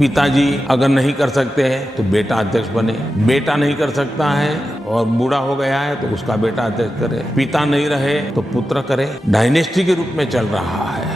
पिताजी अगर नहीं कर सकते हैं तो बेटा अध्यक्ष बने बेटा नहीं कर सकता है और बूढ़ा हो गया है तो उसका बेटा अध्यक्ष करे पिता नहीं रहे तो पुत्र करे डायनेस्टी के रूप में चल रहा है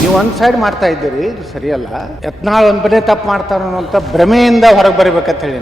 ನೀವು ಒಂದು ಸೈಡ್ ಮಾಡ್ತಾ ಇದ್ದೀರಿ ಇದು ಸರಿಯಲ್ಲ ಯತ್ನಾಳ್ ಒಂದನೇ ತಪ್ಪು ಮಾಡ್ತಾರ ಅನ್ನೋಂಥ ಭ್ರಮೆಯಿಂದ ಹೊರಗೆ ಬರಬೇಕಂತ ಹೇಳಿ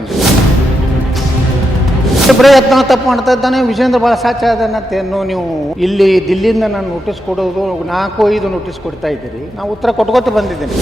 ಬರೀ ಪ್ರಯತ್ನ ತಪ್ಪು ಮಾಡ್ತಾ ಇದ್ದಾನೆ. ವಿಜೇಂದ್ರ ಭಾಳ ಸಾಚ ಅದನ್ನತ್ತೇನು ನೀವು. ಇಲ್ಲಿ ದಿಲ್ಲಿಯಿಂದ ನಾನು ನೋಟಿಸ್ ಕೊಡೋದು, ನಾಲ್ಕು, ಐದು ನೋಟಿಸ್ ಕೊಡ್ತಾ ಇದ್ದೀರಿ. ನಾವು ಉತ್ತರ ಕೊಟ್ಕೋತ ಬಂದಿದ್ದೀನಿ.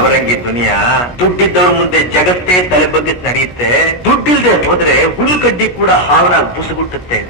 ಅವರಂಗಿ ದುನಿಯಾ ದುಡ್ಡಿದ್ದವ್ರ ಮುಂದೆ ಜಗತ್ತೇ ತಲೆ ಬಗ್ಗೆ ನಡೆಯುತ್ತೆ. ದುಡ್ಡಿಲ್ದೆ ಹೋದ್ರೆ ಹುಡುಗಡ್ಡಿ ಕೂಡ ಹಾವನ ಬುಸುಗುಟ್ಟುತ್ತೆ.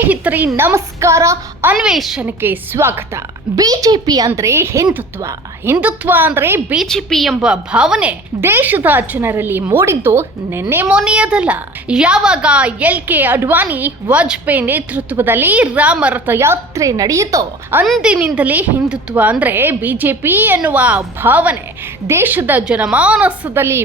ಸ್ನೇಹಿತರೆ, ನಮಸ್ಕಾರ. ಅನ್ವೇಷಣೆಗೆ ಸ್ವಾಗತ. ಬಿಜೆಪಿ ಅಂದ್ರೆ ಹಿಂದುತ್ವ. ಹಿಂದುತ್ವ ಅಂದ್ರೆ ಬಿಜೆಪಿ ಎಂಬ ಭಾವನೆ ದೇಶದ ಜನರಲ್ಲಿ ಮೂಡಿದ್ದು ನಿನ್ನೆ ಮೊನೆಯದಲ್ಲ ಯಾವಾಗ ಎಲ್ ಕೆ ಅಡ್ವಾಣಿ, ವಾಜಪೇಯಿ ನೇತೃತ್ವದಲ್ಲಿ ರಾಮ ರಥಯಾತ್ರೆ ನಡೆಯಿತೋ, ಅಂದಿನಿಂದಲೇ ಹಿಂದುತ್ವ ಅಂದ್ರೆ ಬಿಜೆಪಿ ಎನ್ನುವ ಭಾವನೆ ದೇಶದ ಜನಮಾನಸದಲ್ಲಿ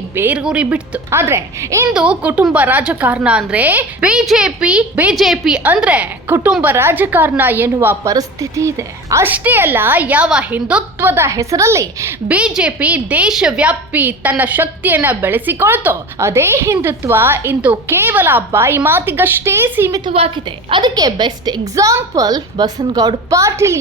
ಬೇರೂರಿ ಬಿಡ್ತು. ಆದ್ರೆ, ಇಂದು ಕುಟುಂಬ ರಾಜಕಾರಣ ಅಂದ್ರೆ ಬಿಜೆಪಿ ಬಿಜೆಪಿ ಅಂದ್ರೆ ಕುಟುಂಬ ರಾಜಕಾರಣ ಎನ್ನುವ ಪರಿಸ್ಥಿತಿ ಇದೆ. ಅಷ್ಟೇ ಅಲ್ಲ, ಯಾವ ಹಿಂದುತ್ವದ ಹೆಸರಲ್ಲಿ ಬಿಜೆಪಿ ದೇಶವ್ಯಾಪಿ ತನ್ನ ಶಕ್ತಿಯನ್ನ ಬೆಳೆಸಿಕೊಳ್ತು, ಅದೇ ಹಿಂದುತ್ವ ಇಂದು ಕೇವಲ ಬಾಯಿ ಮಾತಿಗಷ್ಟೇ ಸೀಮಿತವಾಗಿದೆ. ಅದಕ್ಕೆ ಬೆಸ್ಟ್ ಎಕ್ಸಾಂಪಲ್ ಬಸನ್ಗೌಡ್ ಪಾಟೀಲ್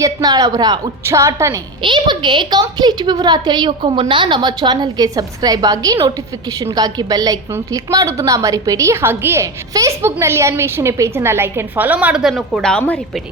ಯತ್ನಾಳ್ ಅವರ ಉಚ್ಚಾಟನೆ. ಈ ಬಗ್ಗೆ ಕಂಪ್ಲೀಟ್ ವಿವರ ತಿಳಿಯೋಕ್ಕೂ ಮುನ್ನ ನಮ್ಮ ಚಾನೆಲ್ಗೆ ಸಬ್ಸ್ಕ್ರೈಬ್ ಆಗಿ ನೋಟಿಫಿಕೇಶನ್ಗಾಗಿ ಬೆಲ್ ಐಕನ್ ಕ್ಲಿಕ್ ಮಾಡೋದನ್ನ ಮರಿಬೇಡಿ. ಹಾಗೆಯೇ ಫೇಸ್ಬುಕ್ನಲ್ಲಿ ಅನ್ವೇಷಣೆ ಪೇಜ್ ಅನ್ನ ಲೈಕ್ ಅಂಡ್ ಫಾಲೋ ಮಾಡೋದನ್ನು ಕೂಡ ಮರಿಬೇಡಿ.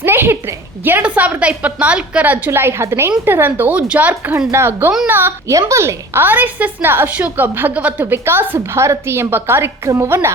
ಸ್ನೇಹಿತರೆ, ಎರಡು ಸಾವಿರದ ಇಪ್ಪತ್ನಾಲ್ಕರ ಜುಲೈ ಹದಿನೆಂಟರಂದು ಜಾರ್ಖಂಡ್ನ ಗುಮ್ನಾ ಎಂಬಲ್ಲಿ ಆರ್ ಎಸ್ ಎಸ್ನ ಅಶೋಕ ಭಗವತ್ ವಿಕಾಸ್ ಭಾರತಿ ಎಂಬ ಕಾರ್ಯಕ್ರಮವನ್ನ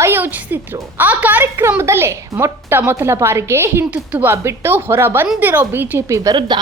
ಆಯೋಜಿಸಿದ್ರು. ಆ ಕಾರ್ಯಕ್ರಮದಲ್ಲಿ ಮೊಟ್ಟ ಮೊದಲ ಬಾರಿಗೆ ಹಿಂದುತ್ವ ಬಿಟ್ಟು ಹೊರಬಂದಿರೋ ಬಿಜೆಪಿ ವಿರುದ್ಧ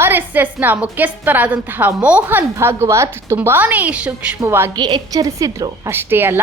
ಆರ್ ಎಸ್ ಎಸ್ನ ಮುಖ್ಯಸ್ಥರಾದಂತಹ ಮೋಹನ್ ಭಾಗವತ್ ತುಂಬಾನೇ ಸೂಕ್ಷ್ಮವಾಗಿ ಎಚ್ಚರಿಸಿದ್ರು. ಅಷ್ಟೇ ಅಲ್ಲ,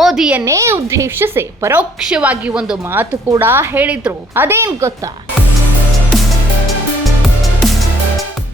ಮೋದಿಯನ್ನೇ ಉದ್ದೇಶಿಸಿ ಪರೋಕ್ಷವಾಗಿ ಒಂದು ಮಾತು ಕೂಡ ಹೇಳಿದ್ರು. ಅದೇನ್ ಗೊತ್ತಾ? volta!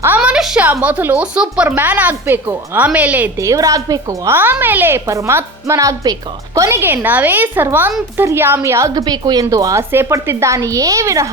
ಆ ಮನುಷ್ಯ ಮೊದಲು ಸೂಪರ್ ಮ್ಯಾನ್ ಆಗ್ಬೇಕು, ಆಮೇಲೆ ದೇವರಾಗ್ಬೇಕು, ಆಮೇಲೆ ಪರಮಾತ್ಮನಾಗ್ಬೇಕು. ಕೊನೆಗೆ ನಾವೇ ಸರ್ವಾಂತರ್ಯಾಮಿ ಆಗಬೇಕು ಎಂದು ಆಸೆ ಪಡ್ತಿದ್ದಾನೆಯೇ ವಿನಃ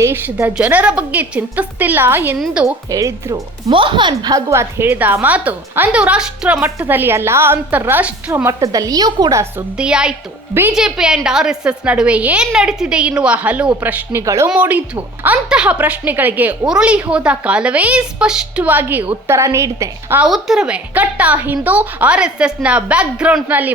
ದೇಶದ ಜನರ ಬಗ್ಗೆ ಚಿಂತಿಸ್ತಿಲ್ಲ ಎಂದು ಹೇಳಿದ್ರು. ಮೋಹನ್ ಭಾಗವತ್ ಹೇಳಿದ ಮಾತು ಅಂದು ರಾಷ್ಟ್ರ ಮಟ್ಟದಲ್ಲಿ ಅಲ್ಲ, ಅಂತಾರಾಷ್ಟ್ರ ಮಟ್ಟದಲ್ಲಿಯೂ ಕೂಡ ಸುದ್ದಿಯಾಯಿತು. BJP and R S S ನಡುವೆ ಏನ್ ನಡೀತಿದೆ ಎನ್ನುವ ಹಲವು ಪ್ರಶ್ನೆಗಳು ಮೂಡಿದ್ವು. ಅಂತಹ ಪ್ರಶ್ನೆಗಳಿಗೆ ಉರುಳಿ ಹೋದ ಕಾಲವೇ ಸ್ಪಷ್ಟವಾಗಿ ಉತ್ತರ ನೀಡಿದೆ. ಆ ಉತ್ತರವೇ, ಕಟ್ಟ ಹಿಂದೂ ಆರ್ ಎಸ್ ಎಸ್ನ ಬ್ಯಾಕ್ ಗ್ರೌಂಡ್ನಲ್ಲಿ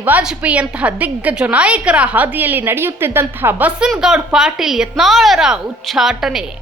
ವಾಜಪೇಯಿ ಅಂತಹ ದಿಗ್ಗಜ ನಾಯಕರ ಹಾದಿಯಲ್ಲಿ ನಡೆಯುತ್ತಿದ್ದಂತಹ ಬಸನ್ಗೌಡ್ ಪಾಟೀಲ್ ಯತ್ನಾಳರ ಉಚ್ಚಾಟನೆ.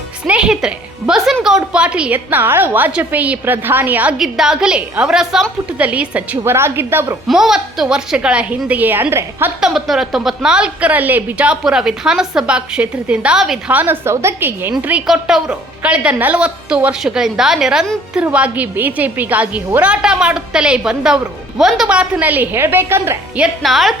ಸ್ನೇಹಿತರೆ ಬಸನಗೌಡ್ ಪಾಟೀಲ್ ಯತ್ನಾಳ್ ವಾಜಪೇಯಿ ಪ್ರಧಾನಿ ಆಗಿದ್ದಾಗಲೇ ಅವರ ಸಂಪುಟದಲ್ಲಿ ಸಚಿವರಾಗಿದ್ದವರು. ಮೂವತ್ತು ವರ್ಷಗಳ ಹಿಂದೆಯೇ ಅಂದ್ರೆ ಹತ್ತೊಂಬತ್ ನೂರ ತೊಂಬತ್ನಾಲ್ಕರಲ್ಲೇ ಬಿಜಾಪುರ ವಿಧಾನಸಭಾ ಕ್ಷೇತ್ರದಿಂದ ವಿಧಾನಸೌಧಕ್ಕೆ ಎಂಟ್ರಿ ಕೊಟ್ಟವರು. ಕಳೆದ ನಲವತ್ತು ವರ್ಷಗಳಿಂದ ನಿರಂತರವಾಗಿ ಬಿಜೆಪಿಗಾಗಿ ಹೋರಾಟ ಮಾಡುತ್ತಲೇ ಬಂದವರು. ಒಂದು ಮಾತಿನಲ್ಲಿ ಹೇಳ್ಬೇಕಂದ್ರೆ, ಯತ್ನಾಳ್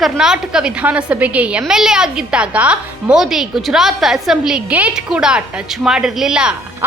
ಕರ್ನಾಟಕ ವಿಧಾನಸಭೆಗೆ ಎಂಎಲ್ಎ ಆಗಿದ್ದಾಗ ಮೋದಿ ಗುಜರಾತ್ ಅಸೆಂಬ್ಲಿ ಗೇಟ್ ಕೂಡ ಟಚ್ ಮಾಡಿರ್ಲಿಲ್ಲ.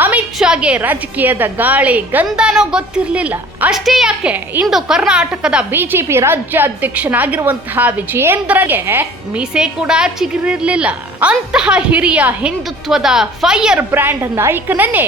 ಅಮಿತ್ ಶಾಗೆ ರಾಜಕೀಯದ ಗಾಳಿ ಗಂಧನೂ ಗೊತ್ತಿರಲಿಲ್ಲ. ಅಷ್ಟೇ ಯಾಕೆ? ಇಂದು ಕರ್ನಾಟಕದ ಬಿಜೆಪಿ ರಾಜ್ಯಾಧ್ಯಕ್ಷನಾಗಿರುವಂತಹ ವಿಜಯೇಂದ್ರಗೆ ಮೀಸೆ ಕೂಡ ಚಿಗುರಿರಲಿಲ್ಲ. ಅಂತಹ ಹಿರಿಯ ಹಿಂದುತ್ವದ ಫೈರ್ ಬ್ರ್ಯಾಂಡ್ ನಾಯಕನನ್ನೇ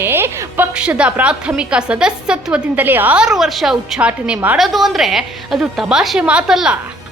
ಪಕ್ಷದ ಪ್ರಾಥಮಿಕ ಸದಸ್ಯತ್ವದಿಂದಲೇ ಆರು ವರ್ಷ ಉಚ್ಚಾಟನೆ ಮಾಡೋದು ಅಂದ್ರೆ ಅದು ತಮಾಷೆ ಮಾತಲ್ಲ.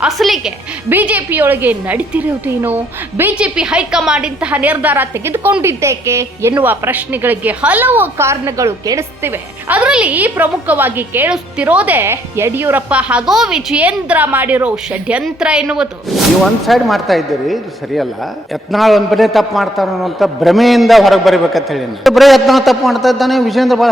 ಅಸಲಿಗೆ ಬಿಜೆಪಿಯೊಳಗೆ ನಡೀತಿರುವುದೇನು ಬಿಜೆಪಿ ಹೈಕಮಾಂಡ್ ಇಂತಹ ನಿರ್ಧಾರ ತೆಗೆದುಕೊಂಡಿದ್ದೇಕೆ ಎನ್ನುವ ಪ್ರಶ್ನೆಗಳಿಗೆ ಹಲವು ಕಾರಣಗಳು ಕೇಳಿಸ್ತಿವೆ. ಅದರಲ್ಲಿ ಪ್ರಮುಖವಾಗಿ ಕೇಳಿಸ್ತಿರೋದೆ ಯಡಿಯೂರಪ್ಪ ಹಾಗೂ ವಿಜಯೇಂದ್ರ ಮಾಡಿರೋ ಷಡ್ಯಂತ್ರ ಎನ್ನುವುದು. ನೀವು ಒಂದ್ ಸೈಡ್ ಮಾಡ್ತಾ ಇದ್ದೀರಿ, ಇದು ಸರಿಯಲ್ಲ. ಯತ್ನಾಳ್ ಒಂದನೇ ತಪ್ಪು ಮಾಡ್ತಾರ ಅನ್ನೋಂಥ ಭ್ರಮೆಯಿಂದ ಹೊರಗೆ ಬರಬೇಕಂತ ಹೇಳಿ ಬರೀ ಯತ್ನಾಳ್ ತಪ್ಪು ಮಾಡ್ತಾ ಇದ್ದಾನೆ ವಿಜೇಂದ್ರ ಬಹಳ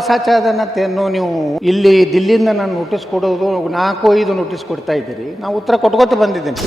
ಸಾಚ ಅದನ್ನತ್ತೇನು ನೀವು ಇಲ್ಲಿ ದಿಲ್ಲಿಯಿಂದ ನಾನು ನೋಟಿಸ್ ಕೊಡೋದು, ನಾಲ್ಕು ಐದು ನೋಟಿಸ್ ಕೊಡ್ತಾ ಇದ್ದೀರಿ. ನಾವು ಉತ್ತರ ಕೊಟ್ಕೋತ ಬಂದಿದ್ದೀನಿ.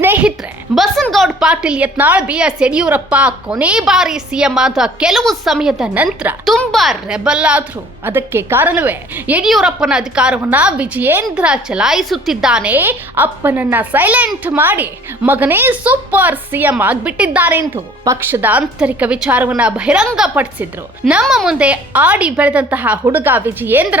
ಬಸನಗೌಡ ಪಾಟೀಲ್ ಯತ್ನಾಳ್ ಬಿ ಎಸ್ ಯಡಿಯೂರಪ್ಪ ಕೊನೆ ಬಾರಿ ಸಿಎಂ ಆದ ಕೆಲವು ಸಮಯದ ನಂತರ ತುಂಬಾ ರೆಬಲ್ ಆದ್ರು. ಅದಕ್ಕೆ ಕಾರಣವೇ ಯಡಿಯೂರಪ್ಪನ ಅಧಿಕಾರವನ್ನ ವಿಜಯೇಂದ್ರ ಚಲಾಯಿಸುತ್ತಿದ್ದಾನೆ. ಅಪ್ಪನನ್ನ ಸೈಲೆಂಟ್ ಮಾಡಿ ಮಗನೇ ಸೂಪರ್ ಸಿಎಂ ಆಗ್ಬಿಟ್ಟಿದ್ದಾರೆ ಎಂದು ಪಕ್ಷದ ಆಂತರಿಕ ವಿಚಾರವನ್ನ ಬಹಿರಂಗಪಡಿಸಿದ್ರು. ನಮ್ಮ ಮುಂದೆ ಆಡಿ ಬೆಳೆದಂತಹ ಹುಡುಗ ವಿಜಯೇಂದ್ರ,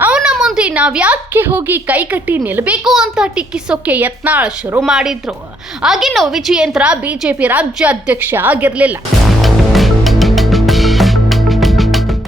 ಅವನ ಮುಂದೆ ನಾವ್ಯಾಕೆ ಹೋಗಿ ಕೈಕಟ್ಟಿ ನಿಲ್ಲಬೇಕು ಅಂತ ಟೀಕಿಸೋಕೆ ಯತ್ನಾಳ್ ಶುರು ಮಾಡಿದ್ರು. ಆಗಿನ್ನು ವಿಜಯೇಂದ್ರ ಬಿಜೆಪಿ ರಾಜ್ಯಾಧ್ಯಕ್ಷ ಆಗಿರ್ಲಿಲ್ಲ.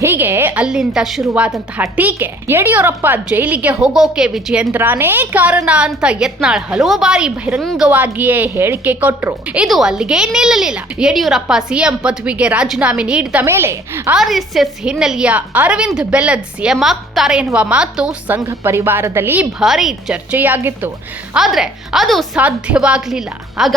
ಹೀಗೆ ಅಲ್ಲಿಂದ ಶುರುವಾದಂತಹ ಟೀಕೆ ಯಡಿಯೂರಪ್ಪ ಜೈಲಿಗೆ ಹೋಗೋಕೆ ವಿಜಯೇಂದ್ರನೇ ಕಾರಣ ಅಂತ ಯತ್ನಾಳ್ ಹಲವು ಬಾರಿ ಬಹಿರಂಗವಾಗಿಯೇ ಹೇಳಿಕೆ ಕೊಟ್ರು. ಇದು ಅಲ್ಲಿಗೆ ನಿಲ್ಲಲಿಲ್ಲ. ಯಡಿಯೂರಪ್ಪ ಸಿಎಂ ಪದವಿಗೆ ರಾಜೀನಾಮೆ ನೀಡಿದ ಮೇಲೆ ಆರ್ ಎಸ್ ಎಸ್ ಹಿನ್ನೆಲೆಯ ಅರವಿಂದ್ ಬೆಲ್ಲದ್ ಸಿಎಂ ಆಗ್ತಾರೆ ಎನ್ನುವ ಮಾತು ಸಂಘ ಪರಿವಾರದಲ್ಲಿ ಭಾರಿ ಚರ್ಚೆಯಾಗಿತ್ತು. ಆದ್ರೆ ಅದು ಸಾಧ್ಯವಾಗಲಿಲ್ಲ. ಆಗ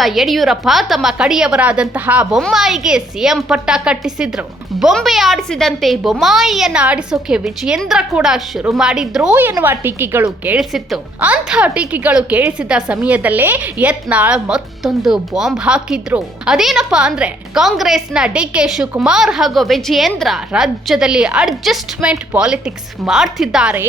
ಯಡಿಯೂರಪ್ಪ ತಮ್ಮ ಕಡಿಯವರಾದಂತಹ ಬೊಮ್ಮಾಯಿಗೆ ಸಿಎಂ ಪಟ್ಟ ಕಟ್ಟಿಸಿದ್ರು. ಬೊಂಬೆ ಆಡಿಸಿದಂತೆ ಬೊಮ್ಮಾಯಿಯನ್ನ ಆಡಿಸೋಕೆ ವಿಜಯೇಂದ್ರ ಕೂಡ ಶುರು ಮಾಡಿದ್ರು ಎನ್ನುವ ಟೀಕೆಗಳು ಕೇಳಿಸಿತ್ತು. ಅಂತಹ ಟೀಕೆಗಳು ಕೇಳಿಸಿದ ಸಮಯದಲ್ಲೇ ಯತ್ನಾಳ್ ಮತ್ತೊಂದು ಬಾಂಬ್ ಹಾಕಿದ್ರು. ಅದೇನಪ್ಪಾ ಅಂದ್ರೆ ಕಾಂಗ್ರೆಸ್ನ ಡಿ ಕೆ ಶಿವಕುಮಾರ್ ಹಾಗೂ ವಿಜಯೇಂದ್ರ ರಾಜ್ಯದಲ್ಲಿ ಅಡ್ಜಸ್ಟ್ಮೆಂಟ್ ಪಾಲಿಟಿಕ್ಸ್ ಮಾಡ್ತಿದ್ದಾರೆ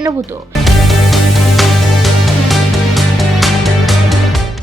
ಎನ್ನುವುದು.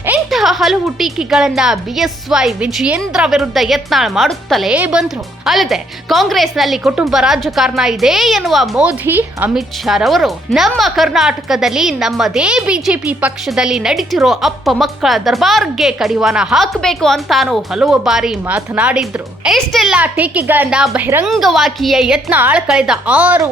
ಇಂತಹ ಹಲವು ಟೀಕೆಗಳನ್ನ ಬಿಎಸ್ವೈ ವಿಜಯೇಂದ್ರ ವಿರುದ್ಧ ಯತ್ನಾಳ್ ಮಾಡುತ್ತಲೇ ಬಂದ್ರು. ಅಲ್ಲದೆ ಕಾಂಗ್ರೆಸ್ನಲ್ಲಿ ಕುಟುಂಬ ರಾಜಕಾರಣ ಇದೆ ಎನ್ನುವ ಮೋದಿ, ಅಮಿತ್ ಶಾ ರವರು ನಮ್ಮ ಕರ್ನಾಟಕದಲ್ಲಿ ನಮ್ಮದೇ ಬಿಜೆಪಿ ಪಕ್ಷದಲ್ಲಿ ನಡೀತಿರೋ ಅಪ್ಪ ಮಕ್ಕಳ ದರ್ಬಾರ್ಗೆ ಕಡಿವಾಣ ಹಾಕಬೇಕು ಅಂತಾನು ಹಲವು ಬಾರಿ ಮಾತನಾಡಿದ್ರು. ಇಷ್ಟೆಲ್ಲ ಟೀಕೆಗಳನ್ನ ಬಹಿರಂಗವಾಗಿಯೇ ಯತ್ನಾಳ್ ಕಳೆದ ಆರು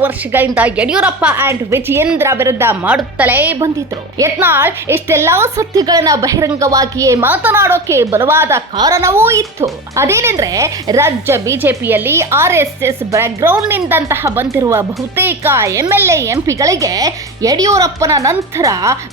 ವರ್ಷಗಳಿಂದ ಯಡಿಯೂರಪ್ಪ ಅಂಡ್ ವಿಜಯೇಂದ್ರ ವಿರುದ್ಧ ಮಾಡುತ್ತಲೇ ಬಂದಿದ್ರು. ಯತ್ನಾಳ್, ಇಷ್ಟೆಲ್ಲಾ ಸತ್ಯಗಳನ್ನ ಬಹಿರಂಗವಾಗಿಯೇ ಮಾತನಾಡೋಕೆ ಬಲವಾದ ಕಾರಣವೂ ಇತ್ತು. ಅದೇನೆಂದ್ರೆ, ರಾಜ್ಯ ಬಿಜೆಪಿಯಲ್ಲಿ ಆರ್ ಎಸ್ ಎಸ್ ಬ್ಯಾಕ್ಗ್ರೌಂಡ್ ನಿಂದಂತಹ ಬಂದಿರುವ ಬಹುತೇಕ ಎಂಎಲ್ಎ ಎಂಪಿಗಳಿಗೆ ಯಡಿಯೂರಪ್ಪನ ನಂತರ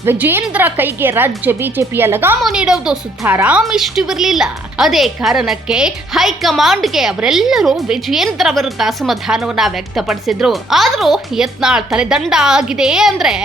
ವಿಜೇಂದ್ರ ಕೈಗೆ ರಾಜ್ಯ ಬಿಜೆಪಿಯ ಲಗಾಮು ನೀಡುವುದು ಸುಧಾರಾಮ್ ಇಷ್ಟವಿರಲಿಲ್ಲ. ಅದೇ ಕಾರಣಕ್ಕೆ ಹೈಕಮಾಂಡ್ಗೆ ಅವರೆಲ್ಲರೂ ವಿಜೇಂದ್ರ ವಿರುದ್ಧ ಅಸಮಾಧಾನವನ್ನ ವ್ಯಕ್ತಪಡಿಸಿದ್ರು. ಆದ್ರೂ ಯತ್ನಾಳ್ ತಲೆದಂಡ ಆಗಿದೆ ಅಂದ್ರೆ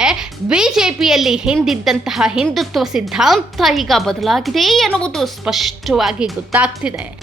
ಬಿಜೆಪಿಯಲ್ಲಿ ಹಿಂದಿದ್ದಂತಹ ಹಿಂದುತ್ವ ಸಿದ್ಧಾಂತ ಈಗ ಬದಲಾಗಿದೆ ಎನ್ನುವುದು ಸ್ಪಷ್ಟವಾಗಿ ಗೊತ್ತಾಗ್ತಿದೆ.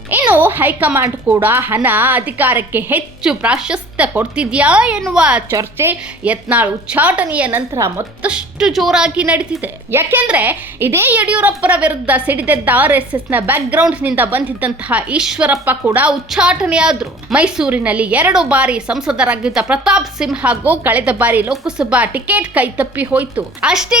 ಇನ್ನು ಹೈಕಮಾಂಡ್ ಕೂಡ ಹಣ ಅಧಿಕಾರಕ್ಕೆ ಹೆಚ್ಚು ಪ್ರಾಶಸ್ತ್ಯ ಕೊಡ್ತಿದ್ಯಾ ಎನ್ನುವ ಚರ್ಚೆ ಯತ್ನಾಳ್ ಉಚ್ಚಾಟನೆಯ ನಂತರ ಮತ್ತಷ್ಟು ಜೋರಾಗಿ ನಡೀತಿದೆ. ಯಾಕೆಂದ್ರೆ ಇದೇ ಯಡಿಯೂರಪ್ಪರ ವಿರುದ್ಧ ಸಿಡಿದೆದ್ದ ಆರ್ ಎಸ್ ಎಸ್ನ ಬ್ಯಾಕ್ ಗ್ರೌಂಡ್ನಿಂದ ಬಂದಿದ್ದಂತಹ ಈಶ್ವರಪ್ಪ ಕೂಡ ಉಚ್ಚಾಟನೆಯಾದ್ರು. ಮೈಸೂರಿನಲ್ಲಿ ಎರಡು ಬಾರಿ ಸಂಸದರಾಗಿದ್ದ ಪ್ರತಾಪ್ ಸಿಂಗ್ ಹಾಗೂ ಕಳೆದ ಬಾರಿ ಲೋಕಸಭಾ ಟಿಕೆಟ್ ಕೈ ತಪ್ಪಿ ಹೋಯಿತು. ಅಷ್ಟೇ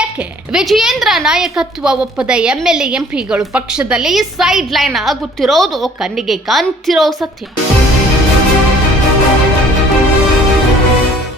ಯಾಕೆ? ವಿಜಯೇಂದ್ರ ನಾಯಕತ್ವ ಒಪ್ಪದ ಎಂಎಲ್ಎ ಎಂಪಿಗಳು ಪಕ್ಷದಲ್ಲಿ ಸೈಡ್ ಲೈನ್ ಆಗುತ್ತಿರೋದು ಕಣ್ಣಿಗೆ ಕಾಣ್ತಿರೋ ಸತ್ಯ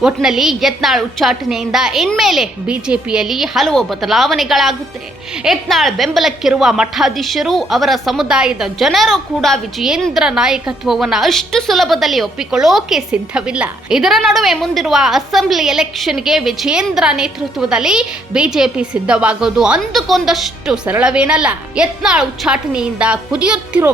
ಒಟ್ನಲ್ಲಿ ಯತ್ನಾಳ್ ಉಚ್ಚಾಟನೆಯಿಂದ ಇನ್ಮೇಲೆ ಬಿಜೆಪಿಯಲ್ಲಿ ಹಲವು ಬದಲಾವಣೆಗಳಾಗುತ್ತೆ. ಯತ್ನಾಳ್ ಬೆಂಬಲಕ್ಕಿರುವ ಮಠಾಧೀಶರು, ಅವರ ಸಮುದಾಯದ ಜನರು ಕೂಡ ವಿಜಯೇಂದ್ರ ನಾಯಕತ್ವವನ್ನು ಅಷ್ಟು ಸುಲಭದಲ್ಲಿ ಒಪ್ಪಿಕೊಳ್ಳೋಕೆ ಸಿದ್ಧವಿಲ್ಲ. ಇದರ ನಡುವೆ ಮುಂದಿರುವ ಅಸೆಂಬ್ಲಿ ಎಲೆಕ್ಷನ್ಗೆ ವಿಜಯೇಂದ್ರ ನೇತೃತ್ವದಲ್ಲಿ ಬಿಜೆಪಿ ಸಿದ್ಧವಾಗೋದು ಅಂದುಕೊಂಡಷ್ಟು ಸರಳವೇನಲ್ಲ. ಯತ್ನಾಳ್ ಉಚ್ಚಾಟನೆಯಿಂದ ಕುದಿಯುತ್ತಿರೋ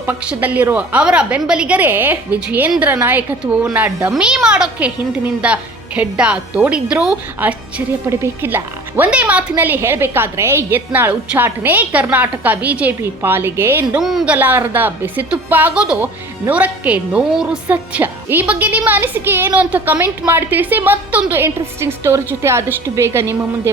ಪಕ್ಷದಲ್ಲಿರೋ ಅವರ ಬೆಂಬಲಿಗರೇ ವಿಜಯೇಂದ್ರ ನಾಯಕತ್ವವನ್ನು ಡಮ್ಮಿ ಮಾಡೋಕೆ ಹಿಂದಿನಿಂದ ಖೆಡ್ಡ ತೋಡಿದ್ರೂ ಆಶ್ಚರ್ಯ ಪಡಬೇಕಿಲ್ಲ. ಒಂದೇ ಮಾತಿನಲ್ಲಿ ಹೇಳಬೇಕಾದ್ರೆ, ಯತ್ನಾಳ್ ಉಚ್ಚಾಟನೆ ಕರ್ನಾಟಕ ಬಿಜೆಪಿ ಪಾಲಿಗೆ ನುಂಗಲಾರದ ಬಿಸಿ ತುಪ್ಪ ಆಗೋದು ನೂರಕ್ಕೆ ನೂರು ಸತ್ಯ. ಈ ಬಗ್ಗೆ ನಿಮ್ಮ ಅನಿಸಿಕೆ ಏನು ಅಂತ ಕಮೆಂಟ್ ಮಾಡಿ ತಿಳಿಸಿ, ಮತ್ತೊಂದು ಇಂಟ್ರೆಸ್ಟಿಂಗ್ ಸ್ಟೋರಿ ಜೊತೆ ಆದಷ್ಟು ಬೇಗ ನಿಮ್ಮ ಮುಂದೆ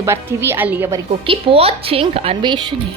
ಬರ್ತೀವಿ. ಅಲ್ಲಿಯವರೆಗೂ ಕೀಪ್ ವಾಚಿಂಗ್ ಅನ್ವೇಷಣೆ.